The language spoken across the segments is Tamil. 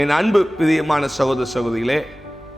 என் அன்பு பிரியமான சகோதர சகோதரிகளே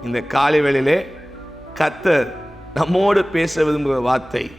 இந்த காலை வேளையிலே கத்தர் நம்மோடு பேச விரும்புகிற வார்த்தை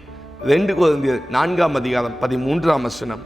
ரெண்டு குழந்தையர் நான்காம் அதிகாரம் பதிமூன்றாம் வசனம்.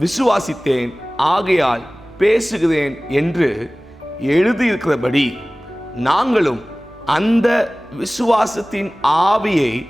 விசுவாசித்தேன் ஆகையால் பேசுகிறேன் என்று எழுதியிருக்கிறபடி நாங்களும் அந்த விசுவாசத்தின் ஆவியை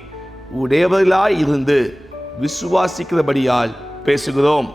உடையவர்களாய் இருந்து விசுவாசிக்கிறபடியால் பேசுகிறோம்.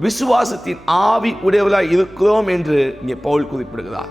விசுவாசத்தின் ஆவி உடையவராய் இருக்கிறோம் என்று இங்கே பவுல் குறிப்பிடுகிறார்.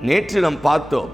நேற்று நாம் பார்த்தோம்.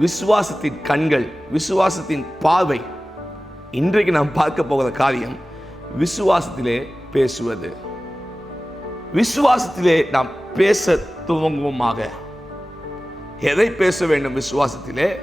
விசுவாசத்தின் கண்கள் விசுவாசத்தின் பார்வை. இன்றைக்கு நாம் பார்க்க போகிற காரியம் விசுவாசத்திலே பேசுவது. விசுவாசத்திலே நாம் பேச துவங்குவோமாக. எதை பேச வேண்டும் விசுவாசத்திலே?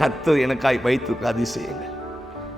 கத்தர் எனக்காய் வைத்திருக்க அதிசயங்கள்.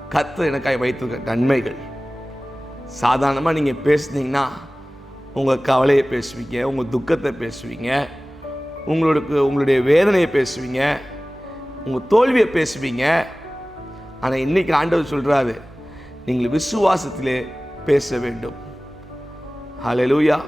கத்தர் எனக்காய் வைத்திருக்க நன்மைகள். சாதாரணமாக நீங்கள் பேசுனீங்கன்னா உங்கள் கவலையை பேசுவீங்க உங்கள் துக்கத்தை பேசுவீங்க உங்களுக்கு உங்களுடைய வேதனையை பேசுவீங்க உங்கள் தோல்வியை பேசுவீங்க. ஆனால் இன்னைக்கு ஆண்டவர் சொல்கிறாரு நீங்கள் விசுவாசத்திலே பேச வேண்டும். ஹலலூயா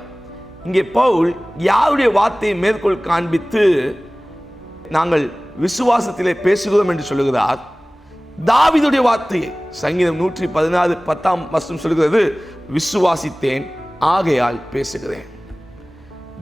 இங்கே பவுல் யாருடைய வார்த்தையை மேற்கோள் காண்பித்து நாங்கள் விசுவாசத்திலே பேசுகிறோம் என்று சொல்லுகிறார். தாவிதுடைய வார்த்தையை சங்கீதம் நூற்றி பதினாறு பத்தாம் வசனம் சொல்கிறது விசுவாசித்தேன் ஆகையால் பேசுகிறேன்.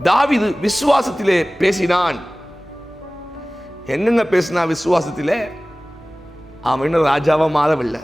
தாவிது விசுவாசத்திலே பேசினான். என்னங்க பேசினா விசுவாசத்திலே? அவன் இன்னும் ராஜாவாக மாறவில்லை.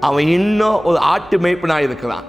அவன் இன்னும் ஒரு ஆட்டு மேய்ப்பனாக இருக்கிறான்.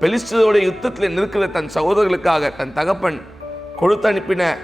பெலிஸ்டரோட யுத்தத்தில் நிற்கிற தன் சகோதரர்களுக்காக தன் தகப்பன் கொடுத்து அனுப்பின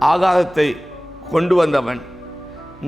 ஆகாரத்தை கொண்டு வந்தவன்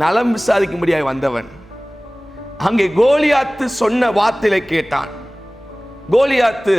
நலம் விசாரிக்கும்படியாக வந்தவன். அங்கே கோலியாத்து சொன்ன வார்த்தையை கேட்டான். கோலியாத்து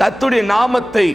கத்துடைய நாமத்தை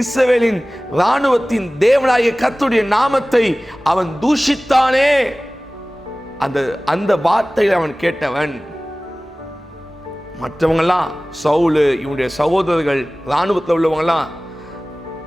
இஸ்ரவேலின் இராணுவத்தின் தேவனாகிய கத்துடைய நாமத்தை அவன் தூஷித்தானே? அந்த அந்த வார்த்தையில் அவன் கேட்டவன் மற்றவங்கெல்லாம் சவுலு இவனுடைய சகோதரர்கள் இராணுவத்தில் உள்ளவங்கெல்லாம்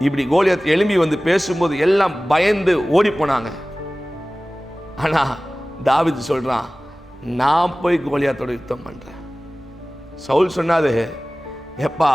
இப்படி கோலியாத் எழும்பி வந்து பேசும்போது எல்லாம் பயந்து ஓடி போனாங்க. ஆனால் தாவிது சொல்கிறான் நான் போய் கோலியாத்தோட யுத்தம் பண்ணுறேன் சவுல் சொன்னாது எப்பா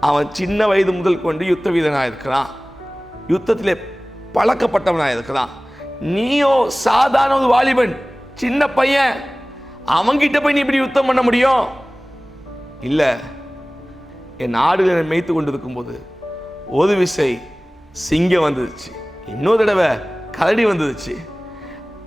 அவன் சின்ன வயது முதல் கொண்டு யுத்த வீரனாக இருக்கிறான். யுத்தத்திலே பழக்கப்பட்டவனாக இருக்கிறான். நீயோ சாதாரண ஒரு வாலிபன் சின்ன பையன் அவங்கிட்ட போய் நீ இப்படி யுத்தம் பண்ண முடியும்? இல்லை. என் ஆடுகளை மேய்த்து கொண்டு இருக்கும்போது ஒரு விசை சிங்கம் வந்துடுச்சு இன்னொரு தடவை கரடி வந்துடுச்சு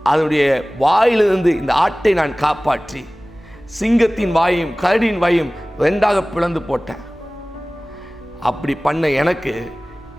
அதனுடைய வாயிலிருந்து இந்த ஆட்டை நான் காப்பாற்றி சிங்கத்தின் வாயும் கரடியின் வாயும் ரெண்டாக பிளந்து போட்டேன். அப்படி பண்ண எனக்கு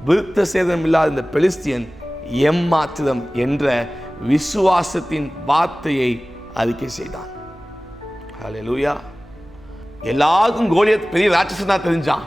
விருத்த சேதம் இல்லாத இந்த பெலிஸ்தியன் எம்மாத்திரம் என்ற விசுவாசத்தின் வார்த்தையை அறிக்கை செய்தான். ஹalleluya. எல்லாருக்கும் கோலியத் பெரிய தான் தெரிஞ்சான்.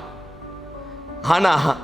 ஆனா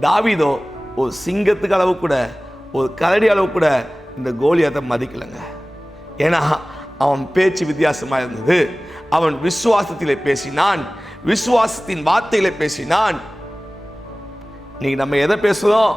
தாவிதோ ஒரு சிங்கத்துக்கு அளவு கூட ஒரு கரடி அளவு கூட இந்த கோலியத்தை மதிக்கலைங்க. ஏன்னா அவன் பேச்சு வித்தியாசமா இருந்தது. அவன் விசுவாசத்திலே பேசினான். விசுவாசத்தின் வார்த்தையிலே பேசினான். நீ நம்ம எதை பேசுறோம்?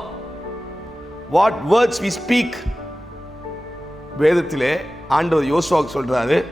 வாட் வேர்ட்ஸ் வி ஸ்பீக் வேதத்திலே ஆண்டவர் யோசுவாவுக்கு சொல்றாரு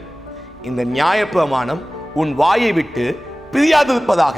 இந்த நியாயப்பிரமாணம் உன் வாயை விட்டு பிரியாதிருப்பதாக.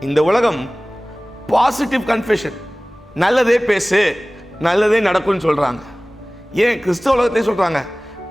இந்த உலகம் பாசிட்டிவ் கன்ஃபெஷன் நல்லதே பேசு. நல்லதே நடக்கும்னு சொல்கிறாங்க ஏன் கிறிஸ்தவ உலகத்தையும் சொல்கிறாங்க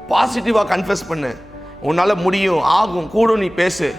பாசிட்டிவாக கன்ஃபஸ் பண்ணு. உன்னால் முடியும் ஆகும் கூடும் நீ பேசு.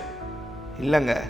இல்லைங்க.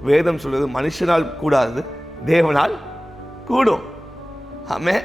வேதம் சொல்வது மனுஷனால் கூடாது தேவனால் கூடும். ஆமே.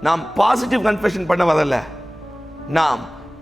நாம் பாசிட்டிவ் கன்ஃபெஷன் பண்ண வரல நாம்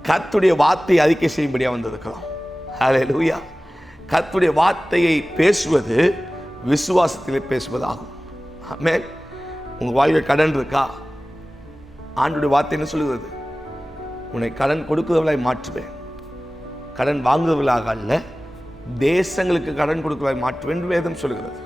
கத்துடைய வார்த்தையை அறிக்கை செய்யும்படியாக வந்திருக்கிறோம். அலுவியா கத்துடைய வார்த்தையை பேசுவது விசுவாசத்திலே பேசுவதாகும். ஆமே. உங்கள் வாழ்க்கை கடன் இருக்கா? ஆண்டுடைய வார்த்தை என்ன சொல்லுகிறது? உன்னை கடன் கொடுக்குறவளாய் மாற்றுவேன். கடன் வாங்குறவர்களாக அல்ல தேசங்களுக்கு கடன் கொடுக்கிறவர்களாய் மாற்றுவேன் என்று வேதம் சொல்லுகிறது.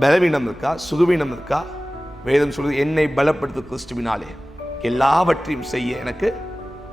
பலவீனம் இருக்கா? சுகவீனம் இருக்கா? வேதம் சொல்லுது என்னை பலப்படுத்து கிறிஸ்துவினாலே. எல்லாவற்றையும் செய்ய எனக்கு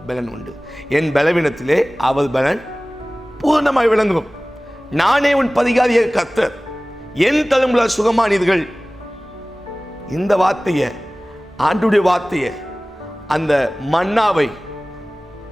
பலன் உண்டு. என் பலவீனத்திலே அவர் பலன் பூர்ணமாய் விளங்கும். நானே உன் பதிகாரிய கத்தர் என் தலைமுறை சுகமானீர்கள். இந்த வார்த்தையை ஆண்டுடைய வார்த்தையை அந்த மன்னாவை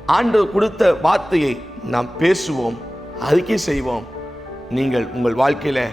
ஆண்டு கொடுத்த வார்த்தையை நாம் பேசுவோம் அறிக்கை செய்வோம். நீங்கள் உங்கள் வாழ்க்கையில்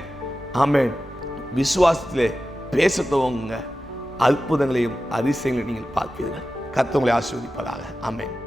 ஆமென் விசுவாசத்தில் பேச துவங்குங்க. அற்புதங்களையும் அதிசயங்களையும் நீங்கள் பார்ப்பீர்கள். கத்தவங்களை உங்களை ஆசீர்வதிப்பதாக